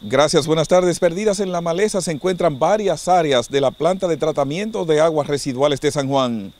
Gracias, buenas tardes. Perdidas en la maleza se encuentran varias áreas de la planta de tratamiento de aguas residuales de San Juan.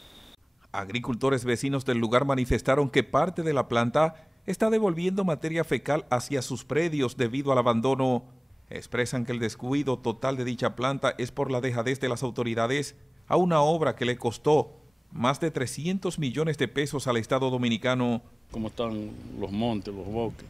Agricultores vecinos del lugar manifestaron que parte de la planta está devolviendo materia fecal hacia sus predios debido al abandono. Expresan que el descuido total de dicha planta es por la dejadez de las autoridades a una obra que le costó más de 300 millones de pesos al Estado Dominicano. Como están los montes, los bosques,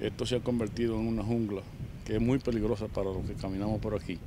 esto se ha convertido en una jungla que es muy peligrosa para los que caminamos por aquí.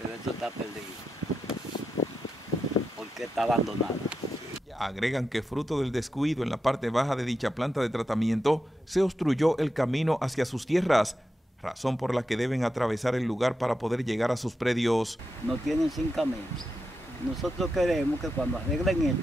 Pero esto está perdido, porque está abandonado. Agregan que fruto del descuido en la parte baja de dicha planta de tratamiento, se obstruyó el camino hacia sus tierras, razón por la que deben atravesar el lugar para poder llegar a sus predios. No tienen sin camino. Nosotros queremos que cuando arreglen esto,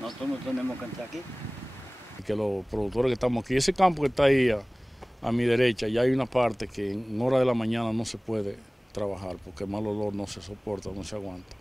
nosotros no tenemos que entrar aquí. Que los productores que estamos aquí, ese campo que está ahí a mi derecha ya hay una parte que en hora de la mañana no se puede trabajar porque mal olor no se soporta, no se aguanta.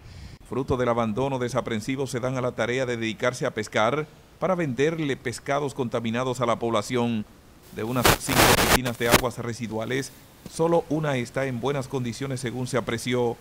Fruto del abandono desaprensivo se dan a la tarea de dedicarse a pescar para venderle pescados contaminados a la población. De unas cinco piscinas de aguas residuales, solo una está en buenas condiciones según se apreció.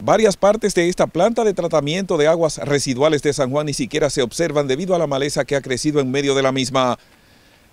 Varias partes de esta planta de tratamiento de aguas residuales de San Juan ni siquiera se observan debido a la maleza que ha crecido en medio de la misma.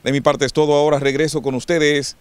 De mi parte es todo, ahora regreso con ustedes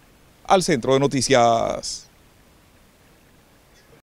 al Centro de Noticias.